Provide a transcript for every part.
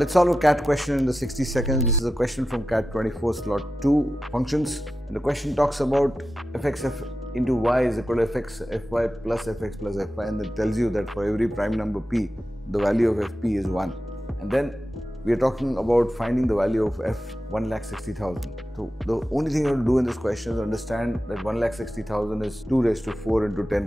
Let's solve a CAT question in the 60 seconds. This is a question from CAT 24 slot 2 functions. And the question talks about fxf into y is equal to fx fy plus fx plus fy and it tells you that for every prime number p, the value of fp is 1. And then we are talking about finding the value of f 1,60,000. So the only thing you have to do in this question is understand that 1,60,000 is 2 raised to 4 into 10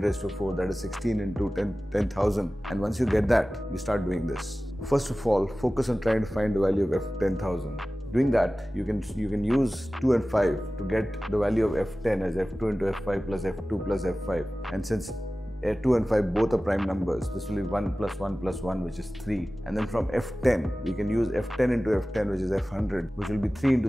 raised to 4, that is 16 into 10,000. 10, and once you get that, you start doing this. First of all, focus on trying to find the value of f 10,000. Doing that, you can you can use 2 and 5 to get the value of f10 as f2 into f5 plus f2 plus f5. And since f 2 and 5 both are prime numbers. This will be 1 plus 1 plus 1 which is 3. And then from f10 we can use f10 into f10 which is f100 which will be 3 into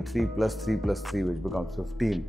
3 plus 3 plus 3 which becomes 15.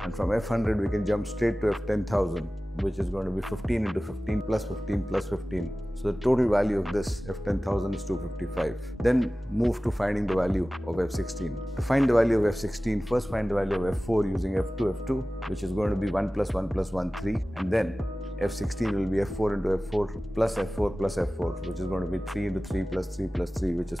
And from f100 we can jump straight to f10000 which is going to be 15 into 15 plus 15 plus 15. So the total value of this f10000 is 255. Then move to finding the value of f16. To find the value of f16, first find the value of f4 using f2, f2, which is going to be 1 plus 1 plus 1, 3. And then f16 will be f4 into f4 plus f4 plus f4 which is going to be 3 into 3 plus 3 plus 3 which is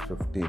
15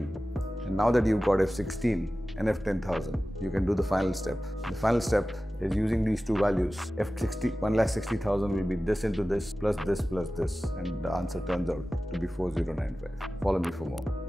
and now that you've got f16 and f10000 you can do the final step. The final step is using these two values. F60 1,60,000 will be this into this plus this plus this and the answer turns out to be 4095 follow me for more